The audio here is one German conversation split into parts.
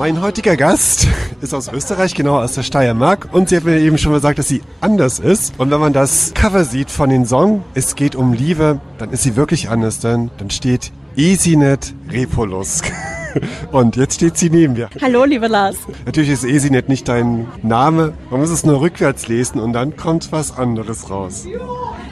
Mein heutiger Gast ist aus Österreich, genau aus der Steiermark. Und sie hat mir eben schon gesagt, dass sie anders ist. Und wenn man das Cover sieht von den Song, es geht um Liebe, dann ist sie wirklich anders. Denn dann steht Esinet Repolusk. Und jetzt steht sie neben mir. Hallo, lieber Lars. Natürlich ist Esinet nicht dein Name. Man muss es nur rückwärts lesen und dann kommt was anderes raus.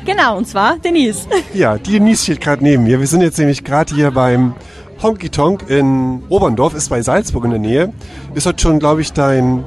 Genau, und zwar Denise. Ja, die Denise steht gerade neben mir. Wir sind jetzt nämlich gerade hier beim Honky Tonk in Oberndorf, ist bei Salzburg in der Nähe. Ist heute schon, glaube ich, dein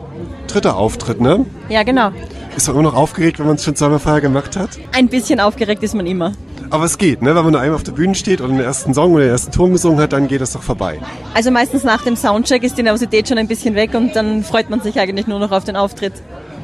dritter Auftritt, ne? Ja, genau. Ist man immer noch aufgeregt, wenn man es schon zweimal vorher gemacht hat? Ein bisschen aufgeregt ist man immer. Aber es geht, ne? Wenn man nur einmal auf der Bühne steht und den ersten Song oder den ersten Ton gesungen hat, dann geht das doch vorbei. Also meistens nach dem Soundcheck ist die Nervosität schon ein bisschen weg und dann freut man sich eigentlich nur noch auf den Auftritt.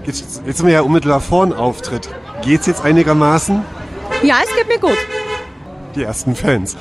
Jetzt, jetzt sind wir ja unmittelbar vor dem Auftritt. Geht's jetzt einigermaßen? Ja, es geht mir gut. Die ersten Fans.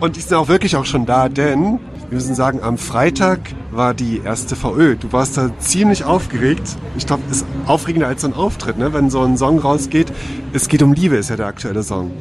Und die sind auch wirklich auch schon da, denn wir müssen sagen, am Freitag war die erste VÖ. Du warst da ziemlich aufgeregt. Ich glaube, es ist aufregender als so ein Auftritt, ne? wenn so ein Song rausgeht. Es geht um Liebe, ist ja der aktuelle Song.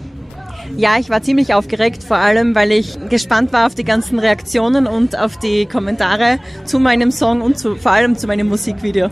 Ja, ich war ziemlich aufgeregt, vor allem weil ich gespannt war auf die ganzen Reaktionen und auf die Kommentare zu meinem Song und zu, vor allem zu meinem Musikvideo.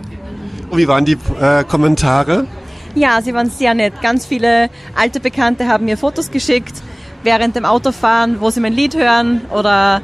Und wie waren die äh, Kommentare? Ja, sie waren sehr nett. Ganz viele alte Bekannte haben mir Fotos geschickt während dem Autofahren, wo sie mein Lied hören oder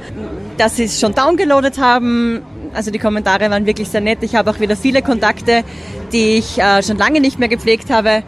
dass sie es schon downgeloadet haben. Also die Kommentare waren wirklich sehr nett. Ich habe auch wieder viele Kontakte, die ich äh, schon lange nicht mehr gepflegt habe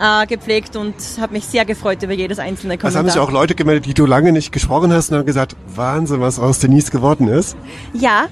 äh, gepflegt und habe mich sehr gefreut über jedes einzelne Kommentar. Also haben sich auch Leute gemeldet, die du lange nicht gesprochen hast und haben gesagt, Wahnsinn, was aus Denise geworden ist? Ja,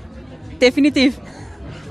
definitiv.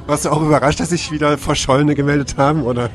Warst du auch überrascht, dass sich wieder Verschollene gemeldet haben, oder?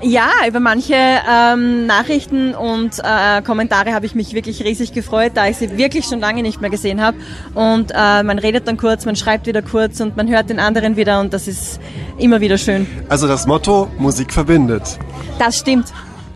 Ja, über manche ähm, Nachrichten und äh, Kommentare habe ich mich wirklich riesig gefreut, da ich sie wirklich schon lange nicht mehr gesehen habe. Und äh, man redet dann kurz, man schreibt wieder kurz und man hört den anderen wieder und das ist immer wieder schön. Also das Motto, Musik verbindet. Das stimmt.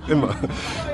Immer.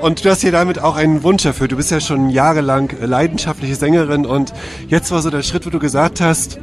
Und du hast hier damit auch einen Wunsch erfüllt. Du bist ja schon jahrelang leidenschaftliche Sängerin und jetzt war so der Schritt, wo du gesagt hast,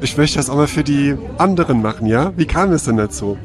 ich möchte das auch mal für die anderen machen, ja? Wie kam es denn dazu?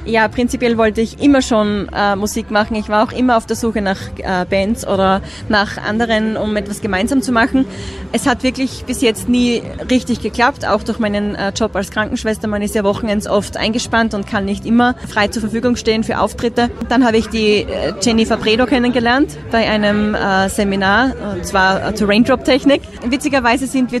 Ja, prinzipiell wollte ich immer schon äh, Musik machen. Ich war auch immer auf der Suche nach äh, Bands oder nach anderen, um etwas gemeinsam zu machen. Es hat wirklich bis jetzt nie richtig geklappt. Auch durch meinen äh, Job als Krankenschwester. Man ist ja wochenends oft eingespannt und kann nicht immer frei zur Verfügung stehen für Auftritte. Dann habe ich die äh, Jennifer Bredo kennengelernt bei einem äh, Seminar, und zwar äh, zur Raindrop-Technik. Witzigerweise sind wir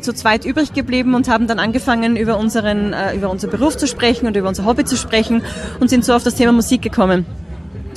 zu zweit übrig geblieben und haben dann angefangen, über, unseren, über unseren Beruf zu sprechen und über unser Hobby zu sprechen und sind so auf das Thema Musik gekommen.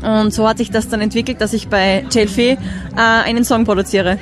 Und so hat sich das dann entwickelt, dass ich bei Chelsea äh, einen Song produziere,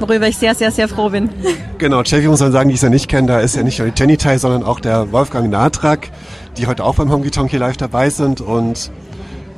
worüber ich sehr, sehr, sehr froh bin. Genau, Chelsea muss man sagen, die ich ja nicht kenne, da ist ja nicht nur die Jenny Teil, sondern auch der Wolfgang Natrak, die heute auch beim Honky Tonk hier live dabei sind und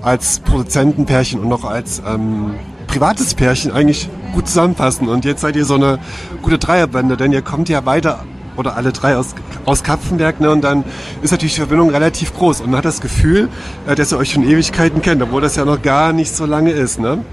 als Produzentenpärchen und noch als ähm, privates Pärchen eigentlich gut zusammenpassen. Und jetzt seid ihr so eine gute Dreierbande, denn ihr kommt ja beide oder alle drei aus, aus Kapfenberg, ne? Und dann ist natürlich die Verbindung relativ groß. Und man hat das Gefühl, äh, dass ihr euch schon Ewigkeiten kennt, obwohl das ja noch gar nicht so lange ist, ne?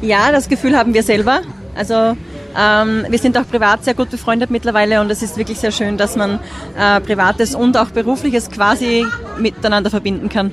Ja, das Gefühl haben wir selber. Also ähm, wir sind auch privat sehr gut befreundet mittlerweile und es ist wirklich sehr schön, dass man äh, Privates und auch Berufliches quasi miteinander verbinden kann.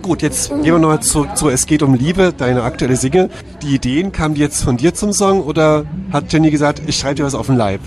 Gut, jetzt gehen wir nochmal zu, zu Es geht um Liebe, deine aktuelle Single. Die Ideen kamen die jetzt von dir zum Song oder hat Jenny gesagt, ich schreibe dir was auf den Leib?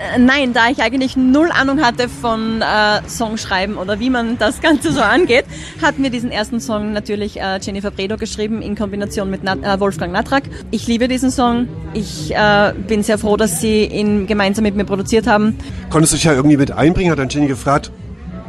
Äh, nein, da ich eigentlich null Ahnung hatte von äh, Songschreiben oder wie man das Ganze so angeht, hat mir diesen ersten Song natürlich äh, Jennifer Bredo geschrieben in Kombination mit Nat äh, Wolfgang Natrak. Ich liebe diesen Song. Ich äh, bin sehr froh, dass sie ihn gemeinsam mit mir produziert haben. Konntest du dich ja irgendwie mit einbringen? Hat dann Jenny gefragt,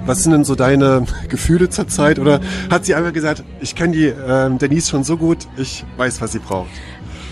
was sind denn so deine Gefühle zur Zeit? Oder hat sie einfach gesagt, ich kenne die ähm, Denise schon so gut, ich weiß, was sie braucht?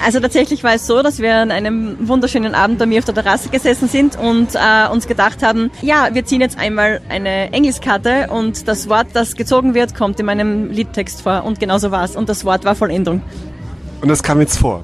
Also tatsächlich war es so, dass wir an einem wunderschönen Abend bei mir auf der Terrasse gesessen sind und äh, uns gedacht haben, ja, wir ziehen jetzt einmal eine Englischkarte und das Wort, das gezogen wird, kommt in meinem Liedtext vor und genauso war es und das Wort war Vollendung. Und das kam jetzt vor?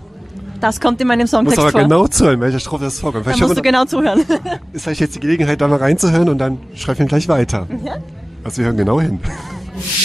Das kommt in meinem Songtext vor. Muss aber vor. genau zuhören, welcher Strophe das vorkommt. Dann musst du genau zuhören. Ist vielleicht jetzt die Gelegenheit, da mal reinzuhören und dann schreibe ich gleich weiter. Ja. Also wir hören genau hin.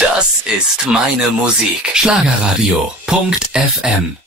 Das ist meine Musik. Schlagerradio.fm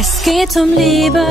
Es geht um Liebe,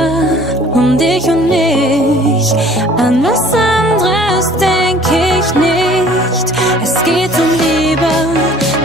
um dich und mich. An was anderes denk ich nicht. Es geht um Liebe,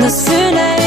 das fühle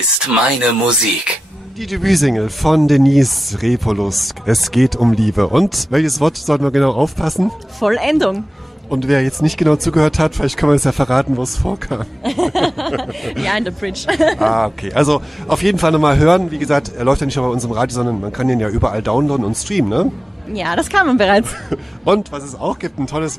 ist meine Musik. Die Debütsingle von Denise Repolus. Es geht um Liebe. Und welches Wort sollten wir genau aufpassen? Vollendung. Und wer jetzt nicht genau zugehört hat, vielleicht kann man es ja verraten, wo es vorkam. Ja, in der Bridge. Ah, okay. Also auf jeden Fall nochmal hören. Wie gesagt, er läuft ja nicht nur bei unserem Radio, sondern man kann den ja überall downloaden und streamen, ne? Ja, das kann man bereits. Und was es auch gibt, ein tolles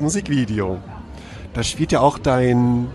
Musikvideo. Da spielt ja auch dein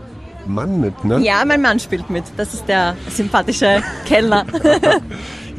Mann mit, ne? Ja, mein Mann spielt mit. Das ist der sympathische Kellner.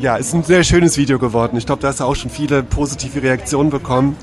Ja, ist ein sehr schönes Video geworden. Ich glaube, da hast du auch schon viele positive Reaktionen bekommen.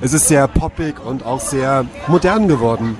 Es ist sehr poppig und auch sehr modern geworden.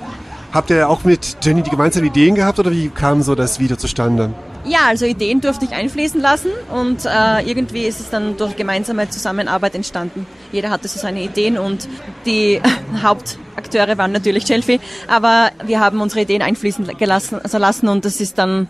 Habt ihr auch mit Jenny die gemeinsamen Ideen gehabt oder wie kam so das Video zustande? Ja, also Ideen durfte ich einfließen lassen und äh, irgendwie ist es dann durch gemeinsame Zusammenarbeit entstanden. Jeder hatte so seine Ideen und die Hauptakteure waren natürlich Chelsea, aber wir haben unsere Ideen einfließen gelassen, also lassen und das ist dann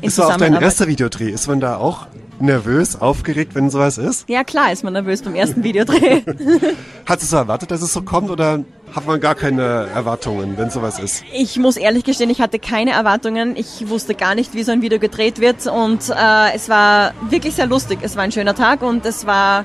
in Ist so auf dein erster Videodreh. Ist man da auch nervös, aufgeregt, wenn sowas ist? Ja, klar ist man nervös beim ersten Videodreh. Hat es so erwartet, dass es so kommt oder hat man gar keine Erwartungen, wenn sowas ist? Ich muss ehrlich gestehen, ich hatte keine Erwartungen. Ich wusste gar nicht, wie so ein Video gedreht wird und äh, es war wirklich sehr lustig. Es war ein schöner Tag und es war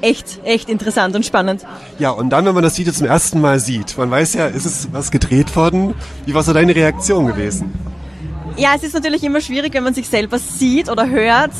echt, echt interessant und spannend. Ja, und dann, wenn man das Video zum ersten Mal sieht, man weiß ja, ist es was gedreht worden? Wie war so deine Reaktion gewesen? Ja, es ist natürlich immer schwierig, wenn man sich selber sieht oder hört.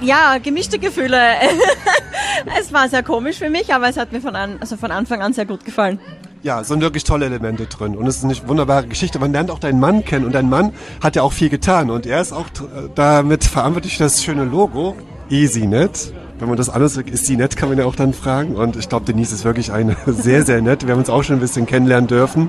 Ja, gemischte Gefühle. es war sehr komisch für mich, aber es hat mir von, an, also von Anfang an sehr gut gefallen. Ja, sind wirklich tolle Elemente drin. Und es ist eine wunderbare Geschichte. Man lernt auch deinen Mann kennen. Und dein Mann hat ja auch viel getan. Und er ist auch äh, damit verantwortlich für das schöne Logo. EasyNet. Wenn man das alles ist sie nett, kann man ja auch dann fragen. Und ich glaube, Denise ist wirklich eine sehr, sehr nett. Wir haben uns auch schon ein bisschen kennenlernen dürfen.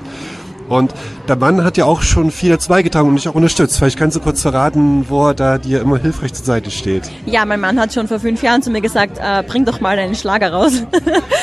Und der Mann hat ja auch schon viel dazu beigetragen und dich auch unterstützt. Vielleicht kannst du kurz verraten, wo er da dir immer hilfreich zur Seite steht. Ja, mein Mann hat schon vor fünf Jahren zu mir gesagt, äh, bring doch mal einen Schlager raus.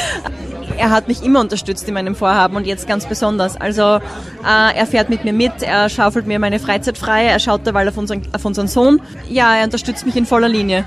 er hat mich immer unterstützt in meinem Vorhaben und jetzt ganz besonders. Also äh, er fährt mit mir mit, er schaufelt mir meine Freizeit frei, er schaut derweil auf unseren, auf unseren Sohn. Ja, er unterstützt mich in voller Linie.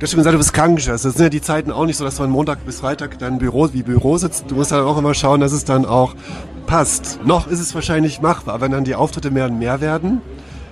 Du hast schon gesagt, du bist krankenschwester. Das sind ja die Zeiten auch nicht so, dass man Montag bis Freitag dann Büro wie Büro sitzt. Du musst dann auch immer schauen, dass es dann auch passt. Noch ist es wahrscheinlich machbar, wenn dann die Auftritte mehr und mehr werden.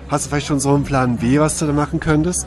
Hast du vielleicht schon so einen Plan B, was du da machen könntest?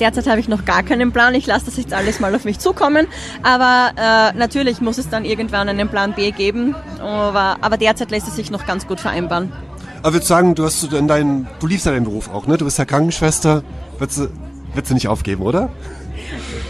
Derzeit habe ich noch gar keinen Plan. Ich lasse das jetzt alles mal auf mich zukommen. Aber äh, natürlich muss es dann irgendwann einen Plan B geben. Aber, aber derzeit lässt es sich noch ganz gut vereinbaren. Aber würdest du sagen, du hast so in deinen, du liebst ja deinen Beruf auch, ne? Du bist ja Krankenschwester. Würdest du, würdest du nicht aufgeben, oder?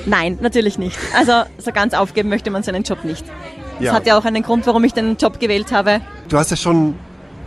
Nein, natürlich nicht. Also so ganz aufgeben möchte man seinen Job nicht. Das Ja. hat ja auch einen Grund, warum ich den Job gewählt habe. Du hast ja schon ein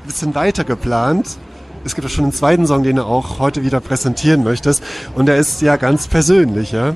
bisschen weiter geplant. Es gibt ja schon einen zweiten Song, den du auch heute wieder präsentieren möchtest. Und der ist ja ganz persönlich, ja?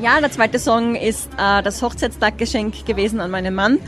Ja, der zweite Song ist äh, das Hochzeitstaggeschenk gewesen an meinen Mann.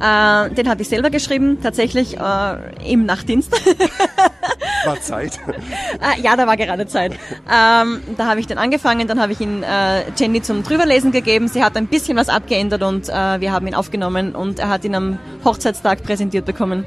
Äh, den habe ich selber geschrieben, tatsächlich äh, im Nachtdienst. War Zeit. Äh, ja, da war gerade Zeit. Ähm, da habe ich den angefangen, dann habe ich ihn äh, Jenny zum Drüberlesen gegeben. Sie hat ein bisschen was abgeändert und äh, wir haben ihn aufgenommen und er hat ihn am Hochzeitstag präsentiert bekommen.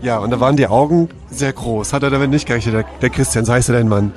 Ja, und da waren die Augen sehr groß. Hat er damit nicht gerechnet, der, der Christian, so heißt er dein Mann.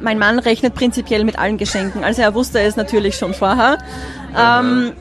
Mein Mann rechnet prinzipiell mit allen Geschenken, also er wusste es natürlich schon vorher. Ähm,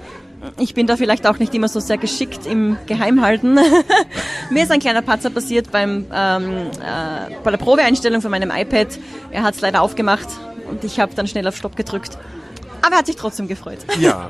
ich bin da vielleicht auch nicht immer so sehr geschickt im Geheimhalten. Mir ist ein kleiner Patzer passiert beim, ähm, äh, bei der Probeeinstellung von meinem iPad. Er hat es leider aufgemacht und ich habe dann schnell auf Stopp gedrückt. Aber er hat sich trotzdem gefreut. Ja.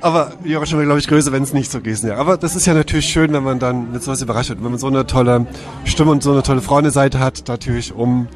Aber wäre, glaube ich, größer, wenn es nicht so gewesen wäre. Aber das ist ja natürlich schön, wenn man dann mit sowas überrascht wird. Wenn man so eine tolle Stimme und so eine tolle Freundeseite hat, natürlich um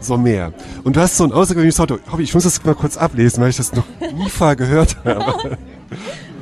so mehr. Und du hast so ein außergewöhnliches Auto. Hobby, ich muss das mal kurz ablesen, weil ich das noch nie vorher gehört habe.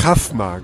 Kraftmark.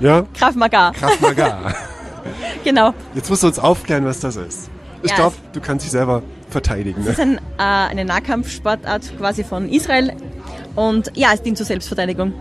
Ja? Krav Maga, Kraftmagar. genau. Jetzt musst du uns aufklären, was das ist. Ich Ja, glaube, du kannst dich selber verteidigen. Das Ne? ist ein, äh, eine Nahkampfsportart quasi von Israel und ja, es dient zur Selbstverteidigung.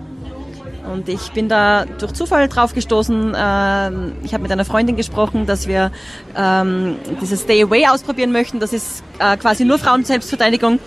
Und ich bin da durch Zufall drauf gestoßen. Ähm, ich habe mit einer Freundin gesprochen, dass wir ähm, dieses Stay Away ausprobieren möchten. Das ist äh, quasi nur Frauen-Selbstverteidigung.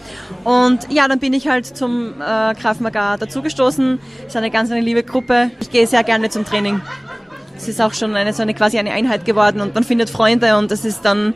Und ja, dann bin ich halt zum äh, Krav Maga dazugestoßen. Ist eine ganz eine liebe Gruppe. Ich gehe sehr gerne zum Training. Es ist auch schon eine so eine quasi eine Einheit geworden und man findet Freunde und es ist dann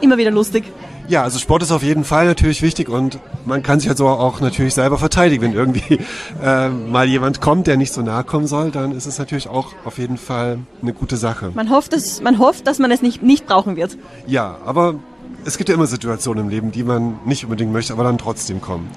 immer wieder lustig. Ja, also Sport ist auf jeden Fall natürlich wichtig und man kann sich halt so auch natürlich selber verteidigen. Wenn irgendwie äh, mal jemand kommt, der nicht so nahe kommen soll, dann ist es natürlich auch auf jeden Fall eine gute Sache. Man hofft, dass man, hofft, dass man es nicht, nicht brauchen wird. Ja, aber es gibt ja immer Situationen im Leben, die man nicht unbedingt möchte, aber dann trotzdem kommen.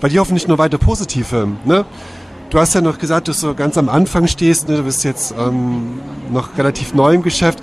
Weil die hoffentlich nur weiter positive, ne? Du hast ja noch gesagt, dass du so ganz am Anfang stehst, ne? du bist jetzt ähm, noch relativ neu im Geschäft.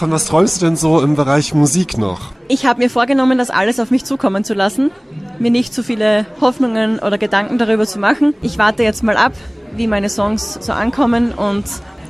Von was träumst du denn so im Bereich Musik noch? Ich habe mir vorgenommen, das alles auf mich zukommen zu lassen, mir nicht zu viele Hoffnungen oder Gedanken darüber zu machen. Ich warte jetzt mal ab, wie meine Songs so ankommen und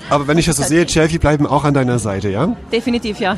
Aber wenn ich das so sehe, Chelsea bleiben auch an deiner Seite, ja? definitiv ja.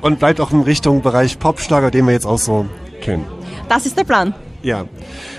Und bleibt auch in Richtung Bereich Popschlager, den wir jetzt auch so kennen. Das ist der Plan. Ja. Und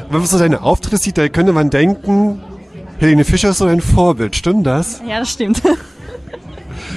wenn man so deine Auftritte sieht, da könnte man denken, Helene Fischer ist so ein Vorbild, stimmt das? Ja, das stimmt.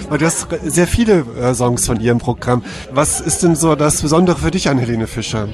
Weil du hast sehr viele äh, Songs von ihr im Programm. Was ist denn so das Besondere für dich an Helene Fischer?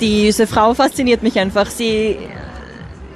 Diese Frau fasziniert mich einfach. Sie,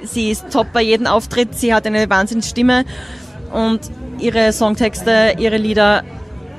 sie ist top bei jedem Auftritt. Sie hat eine Wahnsinnsstimme und ihre Songtexte, ihre Lieder,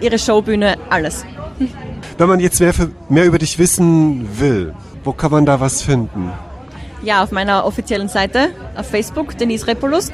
ihre Showbühne, alles. Wenn man jetzt mehr, für, mehr über dich wissen will, wo kann man da was finden? Ja, auf meiner offiziellen Seite auf Facebook, Denise Repolusk.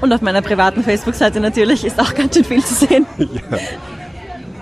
Und auf meiner privaten Facebook-Seite natürlich ist auch ganz schön viel zu sehen. Ja.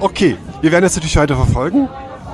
Okay, wir werden das natürlich weiter verfolgen.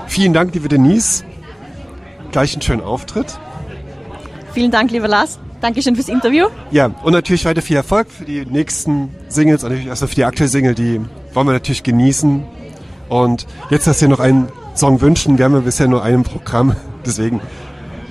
Vielen Dank, liebe Denise. Gleich einen schönen Auftritt. Vielen Dank, lieber Lars. Dankeschön fürs Interview. Ja, und natürlich weiter viel Erfolg für die nächsten Singles, also für die aktuelle Single, die wollen wir natürlich genießen. Und jetzt hast du dir noch einen Song wünschen. Wir haben ja bisher nur einen Programm, deswegen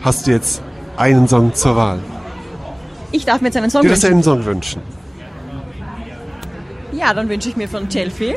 hast du jetzt einen Song zur Wahl. Ich darf mir jetzt einen Song dir wünschen. einen Song wünschen. Ja, dann wünsche ich mir von Chelsea.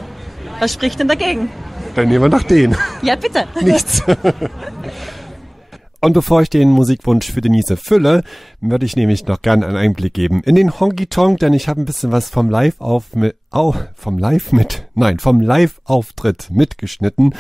Was spricht denn dagegen? Dann nehmen wir nach den. Ja, bitte. Nichts. Und bevor ich den Musikwunsch für Denise fülle, würde ich nämlich noch gerne einen Einblick geben in den Honky Tonk, denn ich habe ein bisschen was vom Live auf mit, au, vom Live mit, nein, vom Live-Auftritt mitgeschnitten.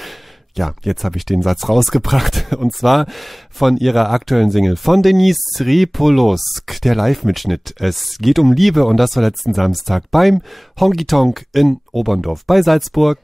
Ja, jetzt habe ich den Satz rausgebracht. Und zwar von ihrer aktuellen Single von Denise Repolosk, der Live-Mitschnitt. Es geht um Liebe und das war letzten Samstag beim Honky Tonk in Oberndorf bei Salzburg.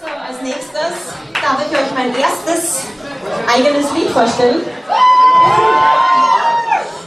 So, als nächstes darf ich euch mein erstes eigenes Lied vorstellen.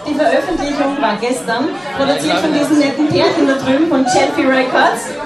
Die Veröffentlichung war gestern, produziert von diesen netten Pärchen da drüben von Chelfie Records.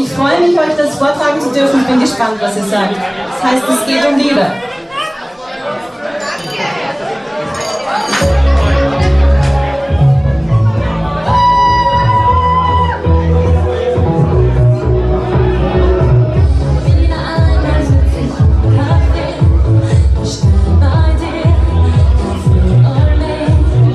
Ich freue mich, euch das vortragen zu dürfen. Ich bin gespannt, was ihr sagt. Das heißt, es geht um Liebe.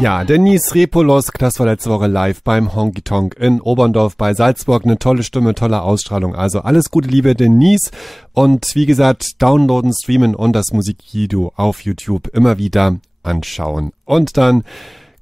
Ja, Denise Repolosk, das war letzte Woche live beim Honky Tonk in Oberndorf bei Salzburg. Eine tolle Stimme, tolle Ausstrahlung. Also alles Gute, liebe Denise. Und wie gesagt, downloaden, streamen und das Musikvideo auf YouTube immer wieder anschauen. Und dann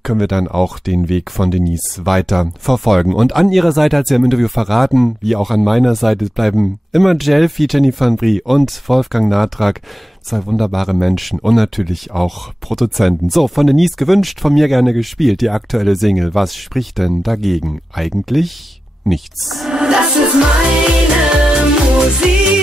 können wir dann auch den Weg von Denise weiter verfolgen. Und an ihrer Seite hat sie im Interview verraten, wie auch an meiner Seite bleiben immer Jelfi, Jenny van Brie und Wolfgang Natrak, zwei wunderbare Menschen und natürlich auch Produzenten. So, von Denise gewünscht, von mir gerne gespielt, die aktuelle Single. Was spricht denn dagegen? Eigentlich nichts. Das ist meine Musik.